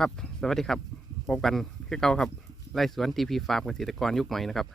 ครับ สวัสดีครับ พบกันคือเก่าครับ ไร่สวนทีพีฟาร์มเกษตรกรยุคใหม่นะครับ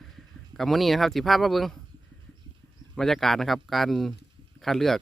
กับมื้อนี้นะครับสีภาพมาเบิ้งบรรยากาศนะครับ การคัดเลือก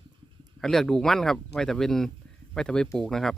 คัดเลือกดูมั่นครับ ไว้แต่เป็นไว้แต่ไปปลูกนะครับ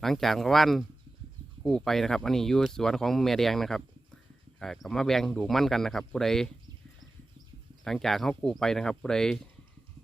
หลังจากว่านกู้ไปนะครับ อันนี้อยู่สวนของแม่แดงนะครับกับมาแบ่งดูมั่นกันนะครับ ผู้ใดหลังจากเขากู้ไปนะครับ ผู้ใด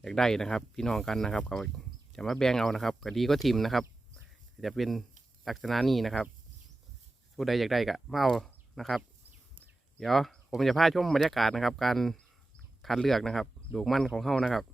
อยากได้นะครับ พี่น้องกันนะครับเขาจะมาแบ่งเอานะครับก็ดีก็ทิมนะครับ จะเป็น ลักษณะนี้นะครับ ผู้ใดอยากได้ก็มาเอานะครับ เดี๋ยวผมจะพาชมบรรยากาศนะครับ การคัดเลือกนะครับดูกมันของเฮานะครับ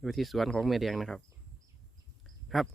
อยู่ที่สวนของเมแดงนะครับ ครับ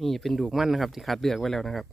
นี่เป็นดูกมันนะครับ ที่คัดเลือกไว้แล้วนะครับ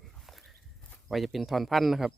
ไว้จะเป็นทอนพันธุ์นะครับ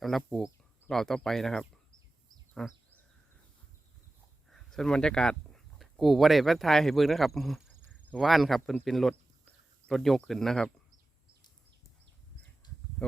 สำหรับปลูกรอบต่อไปนะครับส่วนบรรยากาศกูว่าได้พัทายให้เบิ่งนะครับว่านครับเป็นเป็นรถรถโยกขึ้นนะครับ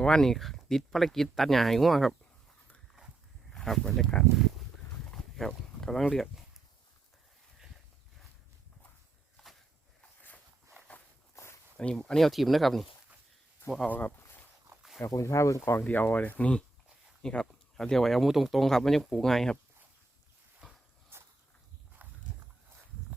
ว่านี่ติดภารกิจตัดหญ้าให้งัวครับ ครับบรรยากาศครับกำลังเลือกอันนี้อันนี้เอาทีมนะครับนี่บ่เอาครับเดี๋ยวผมจะพาเบิ่งกองที่เอาเลยนี่นี่ครับเขาเรียกว่าเอามูตรงๆครับ มันยังปลูกง่ายครับ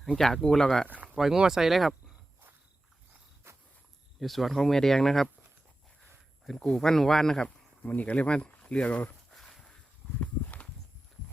หลังจากกูเราก็ปล่อยงัวใส่เลยครับอยู่สวนของแม่แดงนะครับ เป็นกูพันว่านนะครับมันนี่ก็เรียกว่าเลือกเอา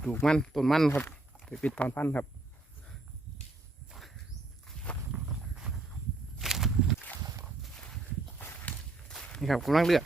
ปลูกมันต้นมันครับไปปิดตอนพันธุ์ครับนี่ครับกำลังเลือก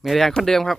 เมแดงคนเดิมครับ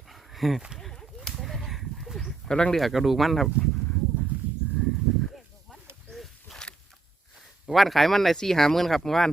กำลังเลือกกระดูกมันครับว่านขายมันได้สี่หาหมื่นครับว่าน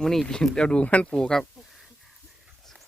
มื้อนี้เดี๋ยวดูมันปลูกครับ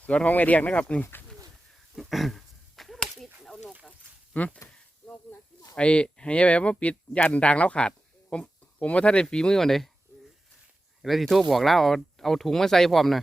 สวนของแม่เดียงนะครับนี่คือบ่ปิดเอานกอะหึนกนะไอ้ให้ยายแบบว่าปิดยันดังแล้วขาด ผมผมว่าถ้าได้ฝีมือมันเลยแล้วที่โทรบอกแล้วเอาเอาถุงมาใส่พร้อมนะ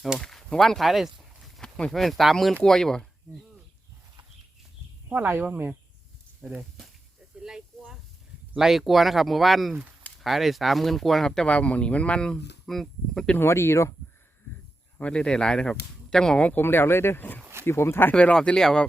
เอาว่านขายได้ไม่ใช่สามหมื่นกว่าอยู่บ่อืมเพราะอะไรวะแม่ไม่ได้จะสิไล่กลัวไรกลัวนะครับเมื่อวานขายได้สามหมื่นกว่านะครับ แต่ว่าหมองนี้มันมันมันมันเป็นหัวดีเนาะ มันเลยได้หลายนะครับ จังหวะของผมแล้วเลยเด้อที่ผมถ่ายไปรอบที่แล้วครับ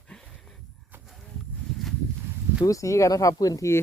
สูสีกันนะครับ พื้นที่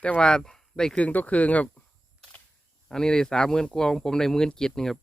แต่ว่าได้ครึ่งตัวครึ่งครับ อันนี้ได้สามหมื่นกว่าของผมได้หมื่นจิตนี่ครับ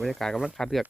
บรรยากาศกำลังคัดเลือก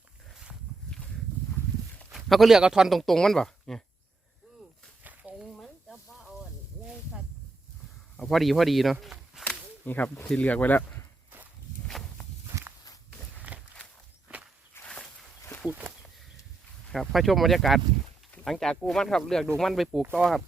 เขาก็เลือกเอาทอนตรงๆมันป่ะเนี่ยอืมตรงมันจะว่าอ่อนไงสัตว์เอาพอดีพอดีเนาะนี่ครับที่เลือกไว้แล้ว อุ๊ยครับพาชมบรรยากาศ หลังจากกู้มันครับ เลือกดูมันไปปลูกต่อครับ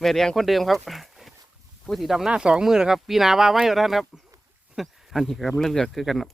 แม่แดงคนเดิมครับ ผู้สีดำหน้าสองมือนะครับ ปีนาว่าไม่ท่านครับ อันนี้ครับเลือกเลือกคือกันครั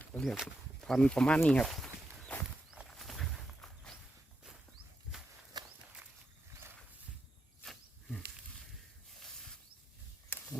บเลือกทอนประมาณนี้ครับ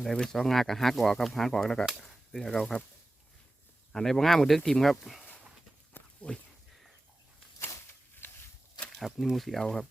ได้ไปสองงากับหักออกครับหักออกแล้วก็เลือกเอาครับ อันไหนบางงามมือเดึกทีมครับโอ้ยครับนี่มูสีเอาครับ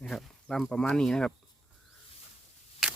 นี่ครับลำประมาณนี้นะครับ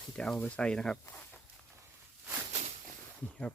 ที่จะเอาไปใส่นะครับนี่ครับ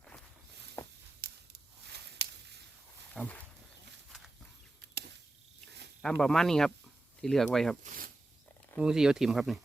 ครับลำประมาณนี้ครับ ที่เลือกไว้ครับ มูสีเอาถิ่มครับนี่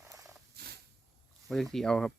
ว่าจะสีเอาครับ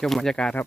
ชมบรรยากาศครับ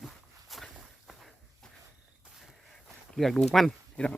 เลือกดูมันพี่น้อง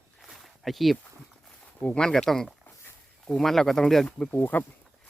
อาชีพปลูกมันก็ต้องปลูกมันเราก็ต้องเลือกไปปลูกครับ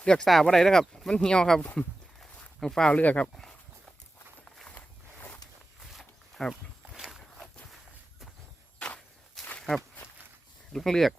เลือกซาบ่ได้นะครับ มันเหี่ยวครับต้องฟ้าเลือกครับ ครับ ต้องเลือก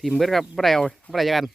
ทีมเบิร์ดครับบ่ได้เอาบ่ได้กัน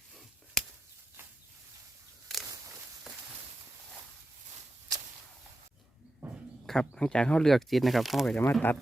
ครับหลังจากเขาเลือกจิตนะครับเขาก็จะมาตัด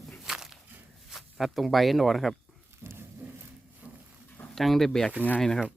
ตัดตรงใบอันอกนะครับ จังได้แบกง่ายนะครับ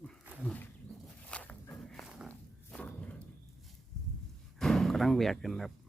กำลังแบกกันครับ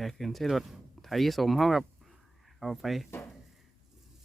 แบกขึ้นใช้รถไถสมเข้าครับ เอาไป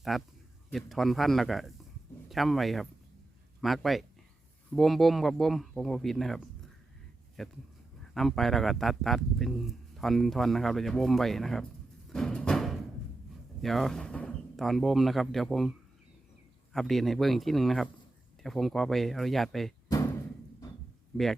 ตัดเห็ดทอนพันธุ์แล้วก็ช่ำไว้ครับ มาร์กไว้บ่มบ่มครับบ่มบ่มผิดนะครับเดี๋ยวนำไปแล้วก็ตัดตัดเป็นทอนทอนนะครับ เราจะบ่มไว้นะครับ เดี๋ยวตอนบ่มนะครับ เดี๋ยวผมอัปเดตให้เบิ่งอีกที่หนึ่งนะครับ เดี๋ยวผมขอไปอนุญาตไปแบก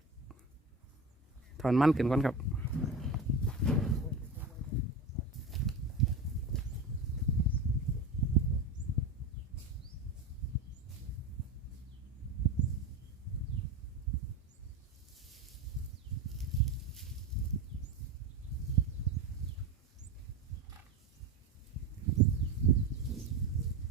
ทอนมันขึ้นก่อนครับ